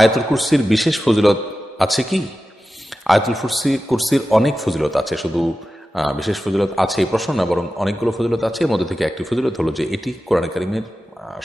আয়াতুল কুরসির বিশেষ ফজিলত আছে কি? আয়াতুল কুরসি কুরসির অনেক ফজিলত আছে, শুধু বিশেষ ফজিলত আছে এই প্রশ্ন না, বরং অনেকগুলো ফজিলত আছে। এর মধ্যে থেকে একটি ফজিলত হলো যে এটি কোরআন কারিমের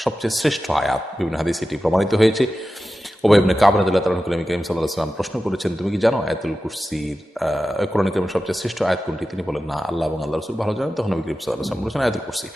সবচেয়ে শ্রেষ্ঠ আয়াত। বিভিন্ন হাদিস এটি প্রমাণিত হয়েছে। ওবাই ইবনে কাব রাদিয়াল্লাহু তাআলা করিম করিম আলাইহি সাল্লাম প্রশ্ন করেছেন, তুমি কি জানো আয়াতুল কুরসির কোরআন কারিমের সবচেয়ে শ্রেষ্ঠ আয়াত কোনটি? তিনি বলেন, না, আল্লাহ এবং আল্লাহ রাসূল ভালো জানেন। তখন নবী করিম আলাইহি সাল্লাম বলেছেন, আয়াতুল কুরসি।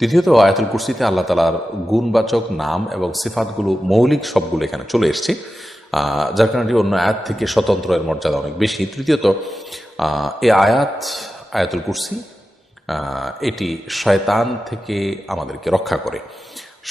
দ্বিতীয়ত আয়াতুল কুরসিতে আল্লাহ তালার গুণবাচক নাম এবং সিফাতগুলো, মৌলিক সবগুলো এখানে চলে এসছে। যার কারণে অন্য আয়াত থেকে স্বতন্ত্র এর মর্যাদা অনেক বেশি। তৃতীয়ত এই আয়াত, আয়াতুল কুরসি এটি শয়তান থেকে আমাদেরকে রক্ষা করে।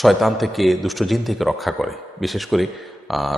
শয়তান থেকে দুষ্ট জিন থেকে রক্ষা করে। বিশেষ করে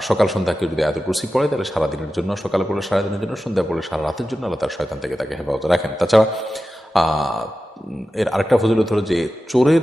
সকাল সন্ধ্যা কেউ যদি আয়াতুল কুরসি পড়ে, তাহলে সারাদিনের জন্য, সকালে পড়লে সারাদিনের জন্য, সন্ধ্যা পড়লে সারা রাতের জন্য আল্লাহ তার শয়তান থেকে তাকে হেফাজত রাখেন। তাছাড়া এর আরেকটা ফজিলত হলো যে চোরের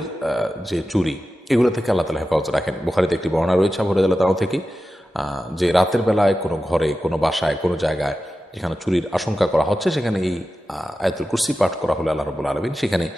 যে চুরি এগুলো থেকে আল্লাহ তালা হেফাজত রাখেন। বোখারিতে একটি বর্ণনা রয়েছে আবহাওয়া আল্লাহ তালা থেকে যে রাতের বেলায় কোনো ঘরে কোনো বাসায় কোনো জায়গায় যেখানে চুরির আশঙ্কা করা হচ্ছে সেখানে এই আহ, কুর্সি পাঠ করা হলে আল্লাহ রবুল আলমিন। সেখানে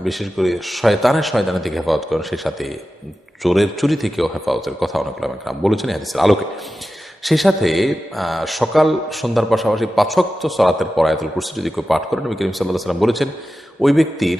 বিশেষ করে শয়তানের শয়তানের থেকে হেফাজত করেন সেই সাথে চোরের চুরি থেকেও হেফাজতের কথা অনেক বলেছেন হাদিসের আলোকে। সেই সাথে সকাল সন্ধ্যার পাশাপাশি পাঁচক্ত সরাতের পর আয়াতুল কুরসি যদি কেউ পাঠ করেন, নবী করিম সাল্লাহ সাল্লাম বলেছেন, ওই ব্যক্তির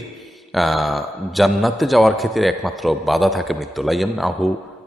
জান্নাতে যাওয়ার ক্ষেত্রে একমাত্র বাধা থাকে মৃত্যু। লাইয়াম নাহু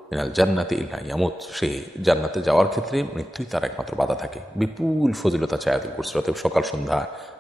মিনাল জান্নাতে ইল্লা ইয়ামুত। সে জান্নাতে যাওয়ার ক্ষেত্রে মৃত্যুই তার একমাত্র বাধা থাকে। বিপুল ফজিলত আছে আয়াতুল কুরসি। অতএব সকাল, সন্ধ্যা,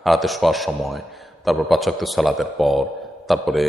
রাতে শোয়ার সময়, তারপর পাঁচক্ত সালাতের পর, তারপরে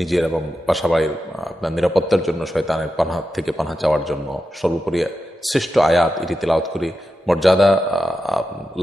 নিজের এবং বাসাবাড়ির আপনার নিরাপত্তার জন্য, শয়তানের পানহা থেকে পানহা চাওয়ার জন্য, সর্বোপরি শ্রেষ্ঠ আয়াত এটি তেলাওয়াত করে মর্যাদা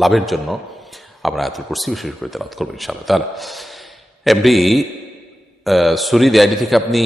লাভের জন্য আমরা আয়াতুল কুরসি বিশেষ করে তেলাওয়াত করব ইনশাআল্লাহ। তাহলে, এমডি সুরি আইডি থেকে আপনি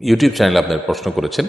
ইউটিউব চ্যানেলে আপনার প্রশ্ন করেছেন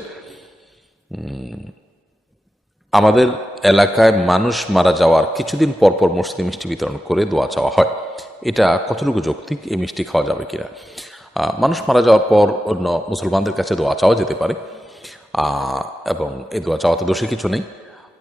আমাদের এলাকায় মানুষ মারা যাওয়ার কিছুদিন পর পর মসজিদে মিষ্টি বিতরণ করে দোয়া চাওয়া হয়। এটা কতটুকু যৌক্তিক? এই মিষ্টি খাওয়া যাবে কিনা? মানুষ মারা যাওয়ার পর অন্য মুসলমানদের কাছে দোয়া চাওয়া যেতে পারে। এবং এই দোয়া চাওয়াতে দোষী কিছু নেই।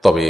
তবে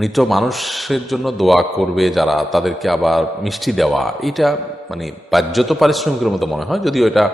মৃত মানুষের জন্য দোয়া করবে যারা, তাদেরকে আবার মিষ্টি দেওয়া, এটা মানে বাহ্যত পারিশ্রমিকের মতো মনে হয়, যদিও এটা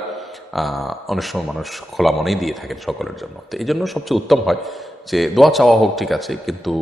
অনেক সময় মানুষ খোলা মনেই দিয়ে থাকেন সকলের জন্য। তো এই জন্য সবচেয়ে উত্তম হয় যে দোয়া চাওয়া হোক, ঠিক আছে, কিন্তু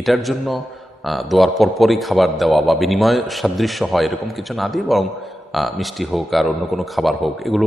এটার জন্য দোয়ার পরপরই খাবার দেওয়া বা বিনিময় সাদৃশ্য হয় এরকম কিছু না দিয়ে বরং মিষ্টি হোক আর অন্য কোনো খাবার হোক, এগুলো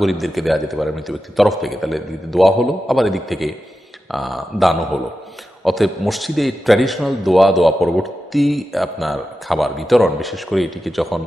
গরিবদেরকে দেওয়া যেতে পারে মৃত ব্যক্তির তরফ থেকে। তাহলে দোয়া হলো, আবার এদিক থেকে দানও হলো। অতএব মসজিদে ট্র্যাডিশনাল দোয়া দোয়া পরবর্তী আপনার খাবার বিতরণ, বিশেষ করে এটিকে যখন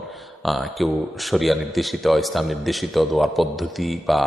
কেউ শরিয়া নির্দেশিত, ইসলাম নির্দেশিত দোয়ার পদ্ধতি বা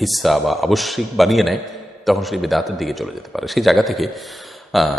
হিস্সা বা আবশ্যিক বানিয়ে নেয়, তখন সেই বেদাতের দিকে চলে যেতে পারে। সেই জায়গা থেকে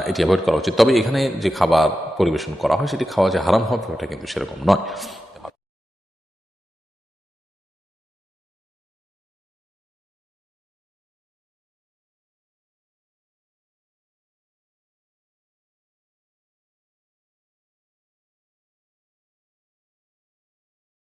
এটি অ্যাভয়েড করা উচিত। তবে এখানে যে খাবার পরিবেশন করা হয়, সেটি খাওয়া যে হারাম হবে, ওটা কিন্তু সেরকম নয়।